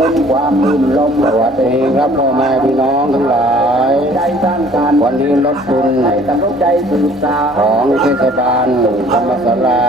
มุนความมุ่นลมสวัสดีครับพ่อแม่พี่น้องทั้งหลายใจสร้างการวันนี้รถคุณให้กำลังใจสืบสาของเทศบาลธรรมศาลา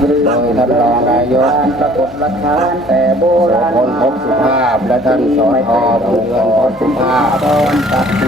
โดยท่านรองนายกปรากฏหลักฐานแต่โบราณพลพบสุภาพและท่านสอนทอผู้เรือนพบสุภาพ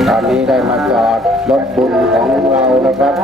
ตอนนี้ได้มาจอดรถบุญของเรานะครับ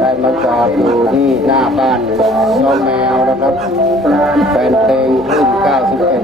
ได้มาจอดอยู่ที่หน้าบ้านช่องแมวนะครับแฟนเพลงขึ้น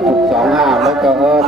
91.25แล้วก็เอิร์ธ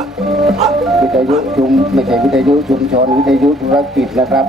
วิทยุชุมไม่ใช่วิทยุชุมชนวิทยุธุรกิจนะครับ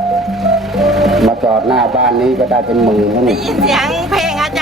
มาจอดหน้าบ้านนี้ก็ได้เป็นหมื่นแล้วนี่ยินเสียงเพลงอาจารย์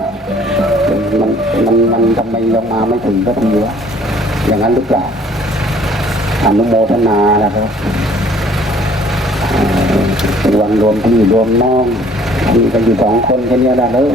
มอ่ามันมันมันทำไมยังมาไม่ถึงสักทีวะอย่างนั้นหรือเปล่าอนุโมทนานะครับอ่าเป็นวันรวมพี่รวมน้องมีกันอยู่สองคนแค่เนี้ยนะเลย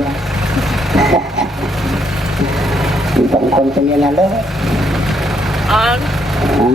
มีสองคนแค่เนี้ยนะเลยอ๋ออ่า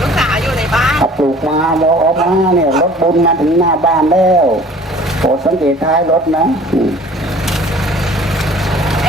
ลูกสาวอยู่ในบ้านขับปลูกมาบอกออกมาเนี่ยรถบุญมาถึงหน้าบ้านแล้วโปรดสังเกตท้ายรถนะอืม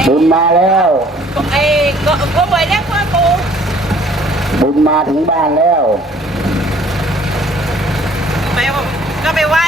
บุญมาแล้ว ไอ้ก็ก็ไปเรียกพ่อปูบุญมาถึงบ้านแล้ว ไปก็ไปไหว้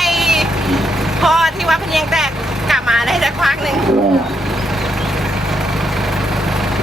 พ่อที่วัดพะเนียงแตกกลับมาได้สักพักหนึ่ง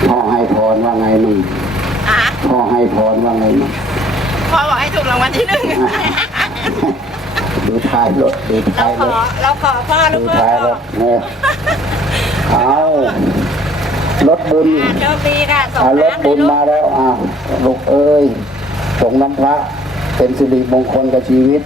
พ่อให้พรว่าไงมึงอะพ่อให้พรว่าไงมึงพ่อบอกให้ถูกรางวัลที่หนึ่งดูท้ายรถดูเราท้ายขรอถเราขอพ่อลูดูกพ่อท้ายรถเนี่ย เอารถบุญอะโชคดีค่ะส่งเอารถน้ำบุญลูกมาแล้วอ้าวลูกเอ้ยส่งน้ำพระ เป็นสิริมงคลกับชีวิต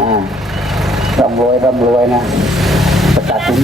อ่าร่ำรวยร่ำรวยนะประกาศถึง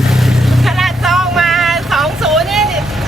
ขนาดซองมาสองศูนย์นี่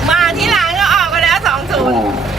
มาที่หลังก็ออกมาแล้วสองศูนย์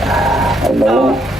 อ่าไอ้หนู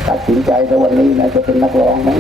ตัดสินใจในวันนี้นะจะเป็นนักร้องไหม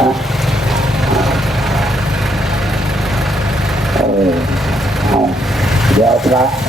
ฮะเออเอาเดี๋ยว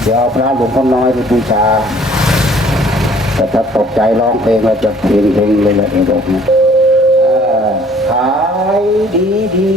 เดี๋ยวเอาพระหลวงพ่อน้อยไปบูชา แต่ถ้าตกใจร้องเพลงเราจะเพลงเพลงเลยละเองบอกนะขายดีดี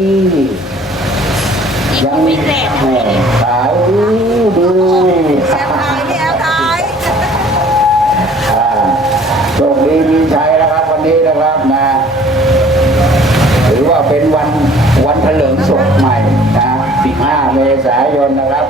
ยังพิเศษแม่ขายดีดีแอบถ่ายแอบถ่ายโชคดีมีชัยนะครับวันนี้นะครับนะถือว่าเป็นวันวันเถลิงศพใหม่นะ15เมษายนนะครับ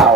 เอา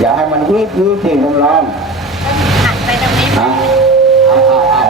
อย่าให้มันวีดวีดที่น้องหันไปตรงนี้ๆนะเอาเอาเอา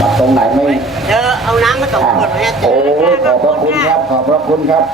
บัดตรงไหนไม่เออเอาน้ำมาส่งอะขวดไว้โอ้ยขอบพระคุณครับขอบพระคุณครับ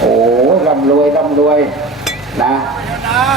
โอ้ยร่ำรวยร่ำรวยนะ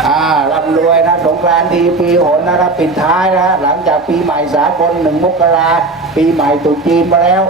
อ่าร่ำรวยนะสงกรานต์ดีปีหนนะครับปิดท้ายนะหลังจากปีใหม่สากลหนึ่งมกราปีใหม่ตรุษจีนมาแล้ว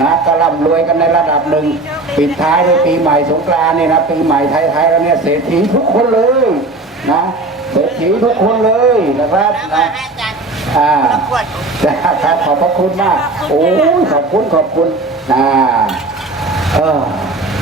นะก็ร่ำรวยกันในระดับหนึ่ง ปิดท้ายด้วยปีใหม่สงกรานต์เนี่ยนะปีใหม่ไทยๆแล้วเนี่ยเศรษฐีทุกคนเลยนะเศรษฐีทุกคนเลยนะครับมานะให้อาจารย์อ่าขวดครับขอบพระคุณมาก โอ้ยขอบคุณขอบคุณอ่าเออ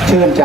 ชื่นใจ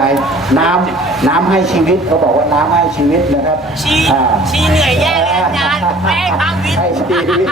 น้ำน้ำให้ชีวิตเขาบอกว่าน้ำให้ชีวิตนะครับชี้อ่าชี้เหนื่อยแย่เลยอาจารย์ไม่ให้พังวิทย์ให้ชีวิต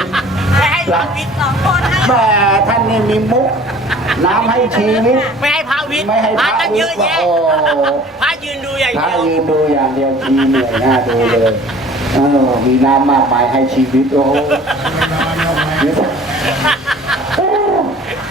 ไม่ให้พังวิทย์สองคนให้แม่ท่านนี่มีมุก น้ำให้ชีวิต ไม่ให้พังวิทย์ไม่ให้พพระระตั้งเยอะแยะโอ้พระยืนดูอย่างพระเดียว ยืนดูอย่างเดียวชีเหนื่อยหน้าดูเลยเออมีน้ำมากมายให้ชีวิตโอ้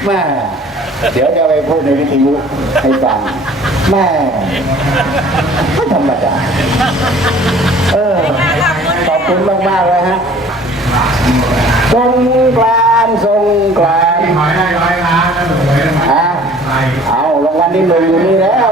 แม่ เดี๋ยวจะไปพูดในวิทยุให้ฟังแม่ไม่ธรรมดาเออขอบคุณมากๆเลยฮะสงกรานต์สงกรานต์ร้อยได้ร้อยล้านนะหนูไว้ทำไมฮะไปเอารางวัลที่หนึ่งอยู่นี่แล้ว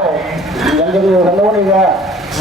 ยังจะอยู่ทางโน้นอีกเหรอ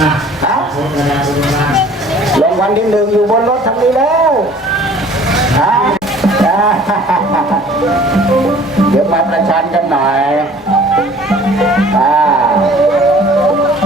อะฮะคุณเวลาคุณเวลารางวัลที่หนึ่งอยู่บนรถทางนี้แล้วฮะอ่า เดี๋ยวมาประชันกันหน่อยอ่า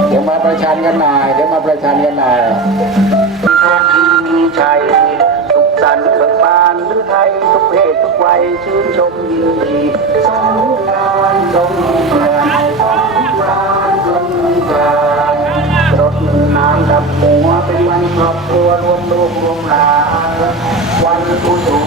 เดี๋ยวมาประชันกันหน่อย เดี๋ยวมาประชันกันหน่อยโชคดีมีชัยสุขสันต์เบิกบานหรือไทยทุกเพศทุกวัยชื่นชมยินดีสงกรานต์สงกรานต์สงกรานต์สงกรานต์รถน้ำดับหัวเป็นวันครอบครัวรวมลูกรวมหลานวันผู้สูง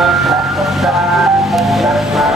สงกรานต์รักษา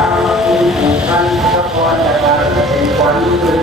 ที่ผูกพันทุกคนในวันเป็นวัน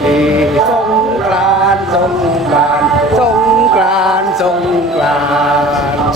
ดีสงกรานสงกรานสงกรานสสงกรานต์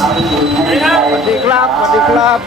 สวัสดีครับสวัสดีครับ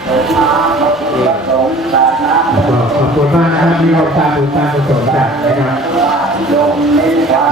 ขอบคุณมากนะครับที่เราสร้างบุญสร้างกุศลจากนะครับ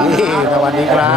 นี่สวัสดีครั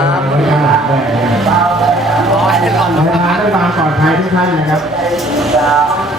บ ไว้ข้างหลังด้วยนะความปลอดภัยทุกท่านนะครับ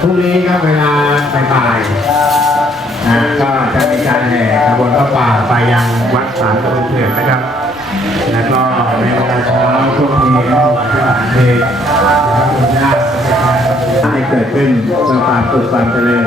พรุ่งนี้ครับเวลาบ่ายๆอ่าก็จะมีการแห่ขบวนพระป่าไปยังวัดสามตะบนเถื่อนนะครับ แล้วก็ในเวลาเช้าช่วงเพลงของทหารเพลงนะครับคุณญาติให้เกิดขึ้นเพื่อความสุขความเจริญ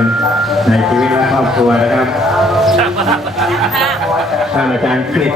ในชีวิตและครอบครัวนะครับท่านอาจารย์กฤษ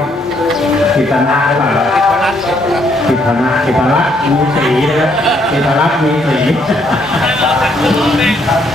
กิตนาหรือเปล่า กิตนากิตรัตมีสีนะครับกิตรัตมีสี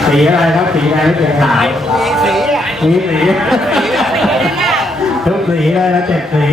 สีอะไรครับสีแดงหรือสีขาวมีสีสีทุกสีเลยนะเจ็ดสี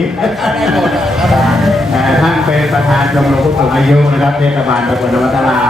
เอ่ท่านเป็นประธานชมรมผู้สูงอายุนะครับเทศบาลตำบลนวัตลา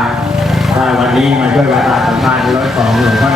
วันนี้มาช่วยประชาสัมพันธ์รถของหลวงพ่อน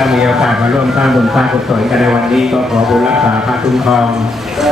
ก็มีโอกาสมาร่วมสร้างบุญสร้างกุศลกันในวันนี้ก็ขอบุญรักษาพระคุ้มครอง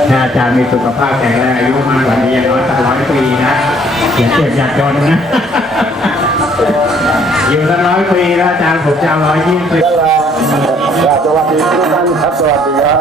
ให้อาจารย์มีสุขภาพแข็งแรงอายุมากกว่านี้อย่างน้อยสักร้อยปีนะอย่าเจ็บอย่าจนนะอยู่สักร้อยปีแล้วอาจารย์ผมจะเอาร้อยยี่สิบสวัสดีทุกท่านครับสวัสดีครับ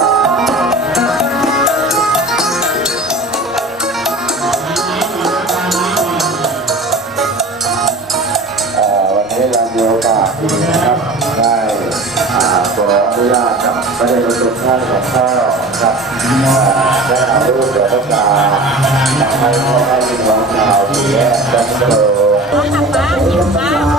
กับพระเดชพระคุณท่านของพ่อครับได้เอารูปเสือพระกาให้พ่อให้พี่น้องชาวที่แยกกันโต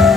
ส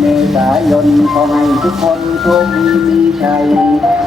เดือนเมษายนขอให้ทุกคนโชคดีมีชัย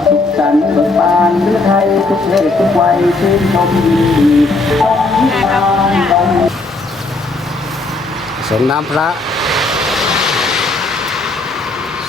สุขสันต์เบิกบานหรือไทยทุกเพศทุกวัยชื่นชมยินดีต้องงานต้องสงน้ำพระ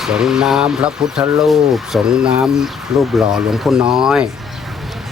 สงน้ำพระพุทธรูป สงน้ำรูปหล่อหลวงพ่อน้อย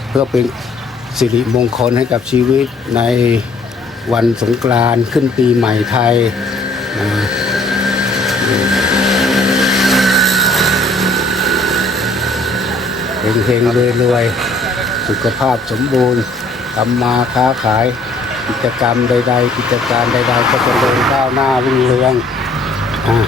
เพื่อเป็นสิริมงคลให้กับชีวิตในวันสงกรานต์ขึ้นปีใหม่ไทยนะ เฮงเฮงรวยรวยสุขภาพสมบูรณ์ทำมาค้าขาย กิจกรรมใด ๆ กิจการใด ๆ ก็จะเดินก้าวหน้ารุ่งเรืองอ่า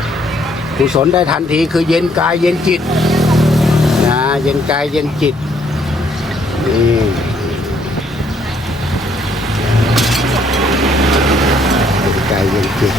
กุศลได้ทันทีคือเย็นกายเย็นจิตนะเย็นกายเย็นจิตนี่เย็นกายเย็นจิต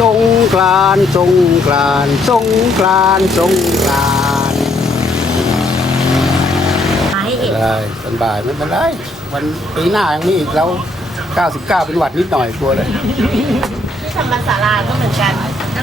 สงกรานต์สงกรานต์สงกรานต์สงกรานต์เลยเป็นบ่ายไม่เป็นไรวันปีหน้ายังมีอีกแล้ว99 เป็นหวัดนิดหน่อยกลัวเลยที่ธรรมศาลาก็เหมือนกัน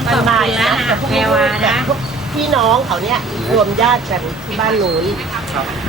มันบ่ายนะแต่พวกนี้แบบพวกพี่น้องเขาเนี่ยรวมญาติกันที่บ้านหนูน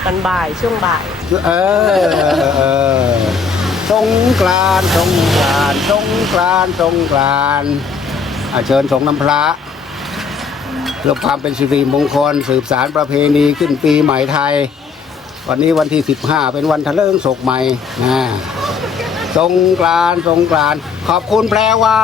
มันบ่ายช่วงบ่าย เออเออเออสงกรานต์สงกรานต์สงกรานต์สงกรานต์ อะเชิญสงน้ำพระเพื่อความเป็นสิริมงคล สืบสารประเพณีขึ้นปีใหม่ไทย วันนี้วันที่ 15 เป็นวันทะเลิงศกใหม่นะสงกรานต์สงกรานต์ขอบคุณแพรวา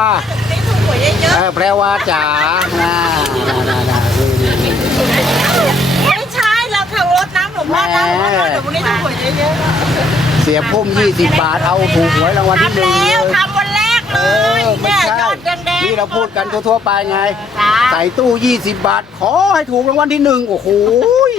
นี่ถูกหวยเยอะเออแพรวาจ๋านะนะนะนะนี่นี่นี่ๆไม่ใช่เราแถวรถน้ำหลวงพ่อน้ำหลวงพ่อน้ำเดี๋ยววันนี้ถูกหวยเยอะเสียพุ่ม 20 บาทเอาถูกหวยรางวัลๆที่หทำนึ่งแล้วเลยทำวันแรก เลเอยอไม่เนี่ยใช่ยอดแดงๆนี่เราพูดกันทั่วๆไปไงจ้าใส่ตู้ 20 บาท ขอให้ถูกรางวัลที่หนึ่งโอ้โหย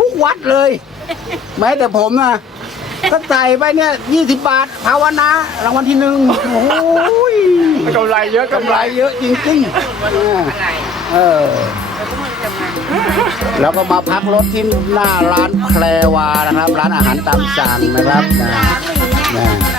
ทุกวัดเลย แม้แต่ผมนะก็ใส่ไปเนี่ย20บาท ภาวนา รางวัลที่หนึ่งโอ้โหยกำไรเยอะกำไรเยอะจริงๆเออเออแล้วก็มาพักรถที่หน้าร้านแพรวานะครับ ร้านอาหารตามสั่งนะครับนะ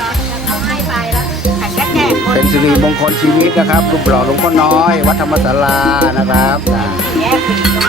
เป็นสิริมงคลชีวิตนะครับรูปหล่อหลวงพ่อน้อย วัดธรรมศาลานะครับนะ